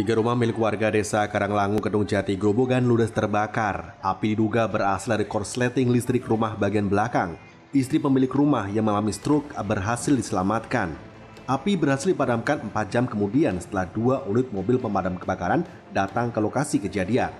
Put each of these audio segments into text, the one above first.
Tiga rumah milik warga desa Karanglangu, Kedung Jati, Grobogan ludes terbakar. Api diduga berasal dari korsleting listrik rumah bagian belakang. Istri pemilik rumah yang mengalami stroke berhasil diselamatkan. Api berhasil dipadamkan 4 jam kemudian setelah dua unit mobil pemadam kebakaran datang ke lokasi kejadian.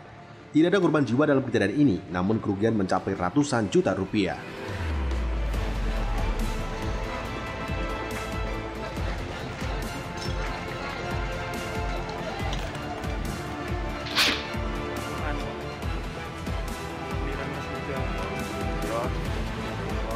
Tidak ada korban jiwa dalam kejadian ini, namun kerugian mencapai ratusan juta rupiah.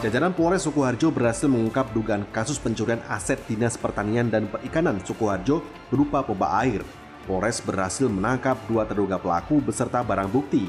Jajaran Polres Sukoharjo berhasil mengungkap dugaan kasus pencurian aset Dinas Pertanian dan Perikanan Sukoharjo berupa pompa air. Polres berhasil menangkap dua terduga pelaku beserta barang bukti.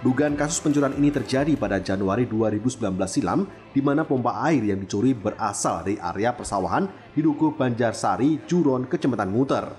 Dugaan kasus pencurian ini terjadi pada Januari 2019 silam, di mana pompa air yang dicuri berasal dari area persawahan di Dukuh Banjarsari, Juron, Kecamatan Muter.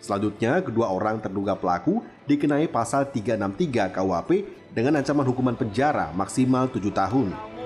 Selanjutnya, kedua orang terduga pelaku dikenai pasal 363 KUHP dengan ancaman hukuman penjara maksimal 7 tahun.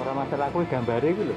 Orang masalah aku gambare iku lho.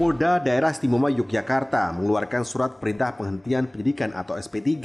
Polda Daerah Istimewa Yogyakarta mengeluarkan surat perintah penghentian penyidikan atau SP3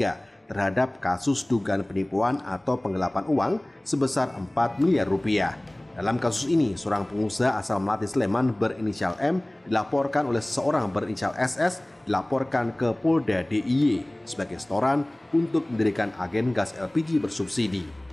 terhadap kasus dugaan penipuan atau penggelapan uang sebesar 4 miliar rupiah. Dalam kasus ini, seorang pengusaha asal Melati Sleman berinisial M dilaporkan oleh seseorang berinisial SS dilaporkan ke Polda DIY sebagai setoran untuk mendirikan agen gas LPG bersubsidi.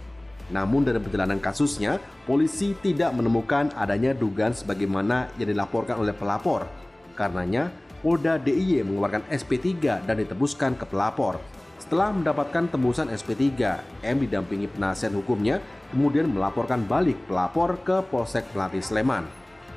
Namun dalam perjalanan kasusnya, polisi tidak menemukan adanya dugaan sebagaimana yang dilaporkan oleh pelapor. Karenanya, Polda DIY mengeluarkan SP3 dan ditebuskan ke pelapor. Setelah mendapatkan tembusan SP3, M didampingi penasihat hukumnya kemudian melaporkan balik pelapor ke Polsek Melati Sleman.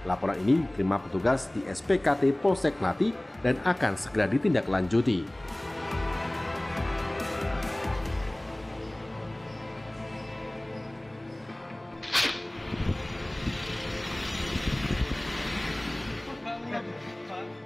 Laporan ini diterima petugas di SPKT Polsek Melati dan akan segera ditindaklanjuti.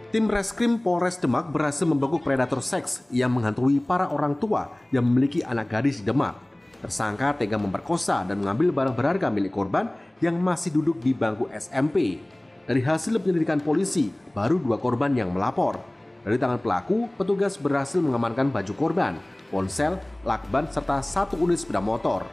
Tim Reskrim Polres Demak berhasil membekuk predator seks yang menghantui para orang tua yang memiliki anak gadis di Demak. Tersangka tega memperkosa dan mengambil barang berharga milik korban yang masih duduk di bangku SMP. Dari hasil penyelidikan polisi, baru dua korban yang melapor. Dari tangan pelaku, petugas berhasil mengamankan baju korban, ponsel, lakban, serta satu unit sepeda motor.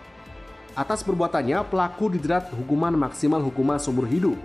Atas perbuatannya, pelaku dijerat hukuman maksimal hukuman seumur hidup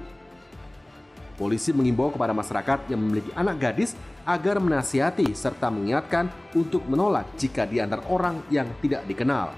Polisi mengimbau kepada masyarakat yang memiliki anak gadis agar menasihati serta mengingatkan untuk menolak jika diantar orang yang tidak dikenal.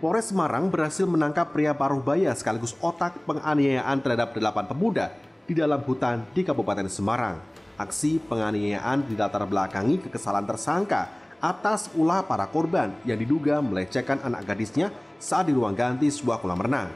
Polres Semarang berhasil menangkap pria paruh baya sekaligus otak penganiayaan terhadap delapan pemuda di dalam hutan di Kabupaten Semarang. Aksi penganiayaan dilatar belakangi kekesalan tersangka atas ulah para korban yang diduga melecehkan anak gadisnya saat di ruang ganti sebuah kolam renang.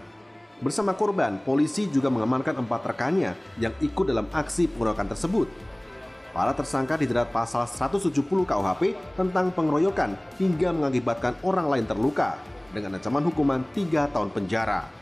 Bersama korban, polisi juga mengamankan empat rekannya yang ikut dalam aksi pengeroyokan tersebut. Para tersangka dijerat pasal 170 KUHP tentang pengeroyokan hingga mengakibatkan orang lain terluka dengan ancaman hukuman 3 tahun penjara.